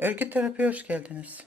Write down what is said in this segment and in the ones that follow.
Örgü terapiye hoş geldiniz.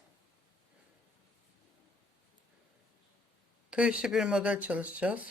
Tığ işi bir model çalışacağız.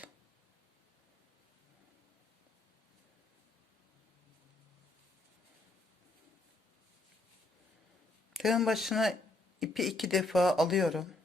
Tığın başına ipi iki defa alıyorum.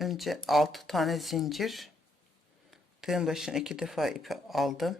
Önce 6 tane zincir. Tığın başına iki defa ipi aldım.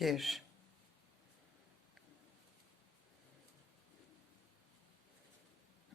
Bir.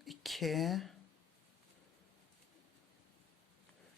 iki,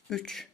Üç.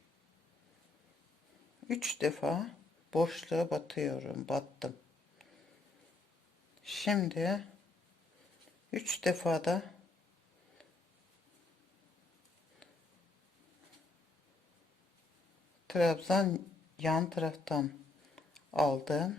Üç defa boşluğa batıyorum. Battım. Şimdi üç defa da trabzan yan taraftan aldım.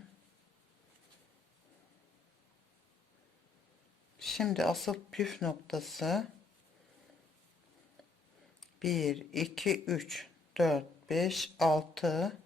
Şimdi asıl püf noktası 1 2 3 4 5 6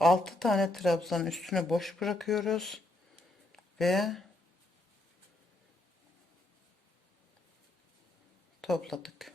6 tane trabzan üstüne boş bırakıyoruz ve topladık.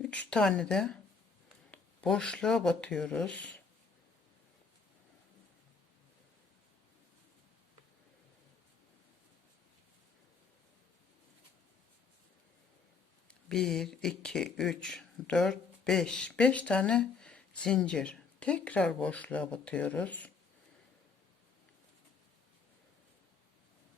Üç tane de boşluğa batıyoruz. Bir, iki, üç, dört, beş. Beş tane zincir. Tekrar boşluğa batıyoruz.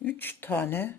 Üç tane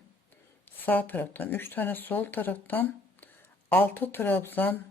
sağ taraftan, üç tane sol taraftan altı trabzan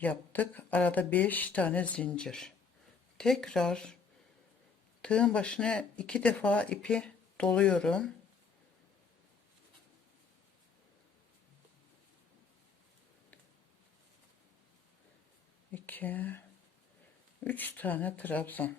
yaptık. Arada beş tane zincir. Tekrar tığın başına iki defa ipi doluyorum. İki, üç tane trabzan.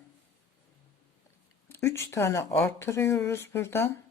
Üç tane artırıyoruz buradan.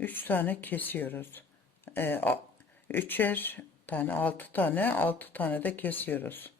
Üç tane kesiyoruz. Ee, üçer tane, altı tane, altı tane de kesiyoruz.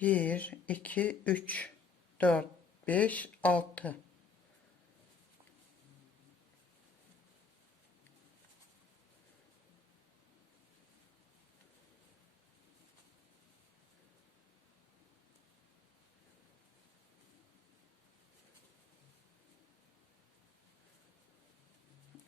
Bir, iki, üç, dört, beş, altı.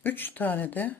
Üç tane de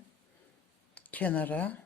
kenara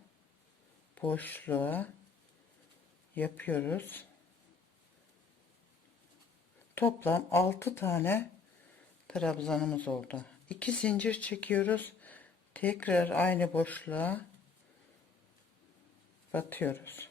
boşluğa yapıyoruz. Toplam 6 tane trabzanımız oldu. 2 zincir çekiyoruz. Tekrar aynı boşluğa batıyoruz.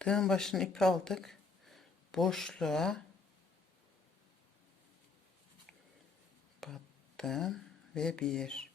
Tığın başını ipi aldık. Boşluğa battım ve bir.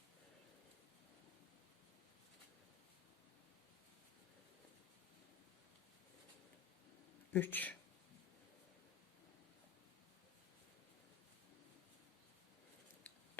Üç.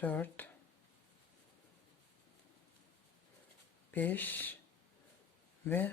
Dört. Beş. Ve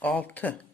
6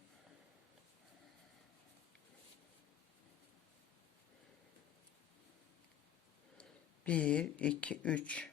1 2 3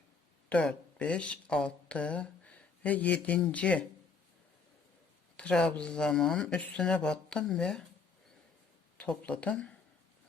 4 5 6 ve 7. trabzanın üstüne battım ve topladım.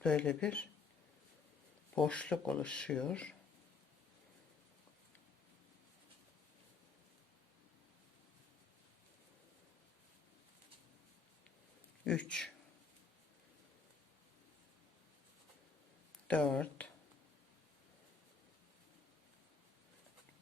Böyle bir boşluk oluşuyor. Üç, dört,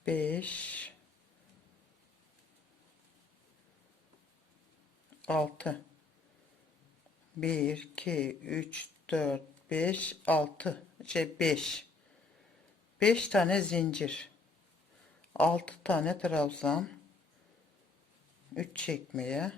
beş, altı. Bir, iki, üç, dört, beş, altı. Şey beş. Beş tane zincir. Altı tane trabzan. Üç çekmeye.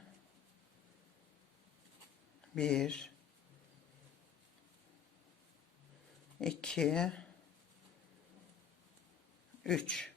Bir. iki, Üç.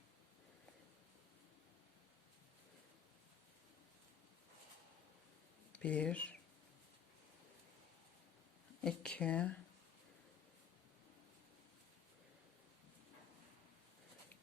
Bir. iki,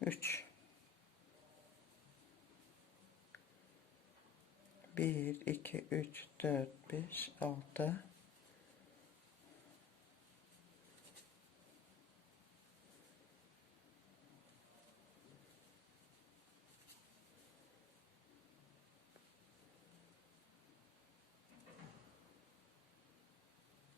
Üç. Bir, iki, üç, dört, beş, altı.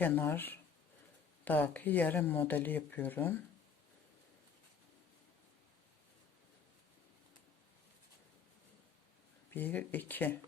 kenar daki yarım modeli yapıyorum. Bir, iki.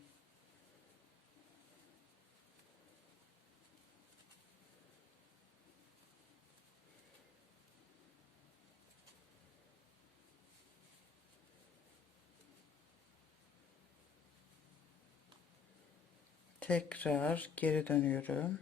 Tekrar geri dönüyorum.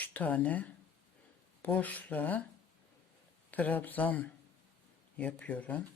Üç tane boşluğa trabzan yapıyorum.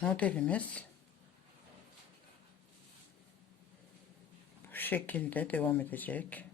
Modelimiz bu şekilde devam edecek.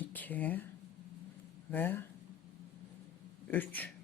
iki ve üç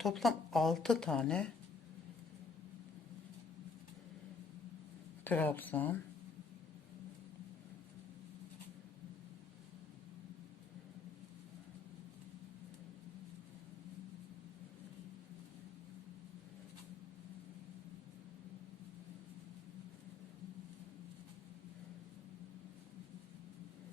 toplam altı tane trabzan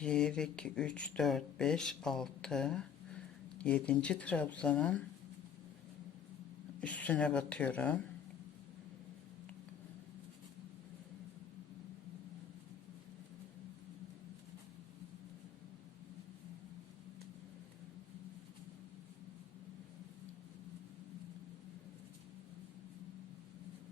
1 2 3 4 5 6 7. trabzanın üstüne batıyorum.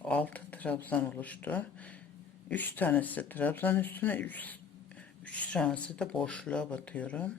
Altı trabzan oluştu. Üç tanesi trabzan üstüne üst 3 sırası da boşluğa batıyorum.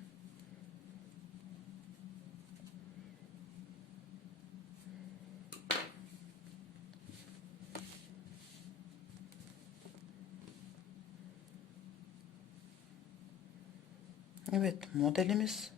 Evet modelimiz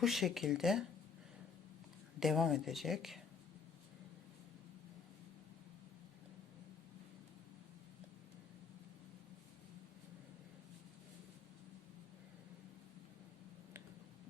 bu şekilde devam edecek.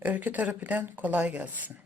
Örgü terapiden kolay gelsin.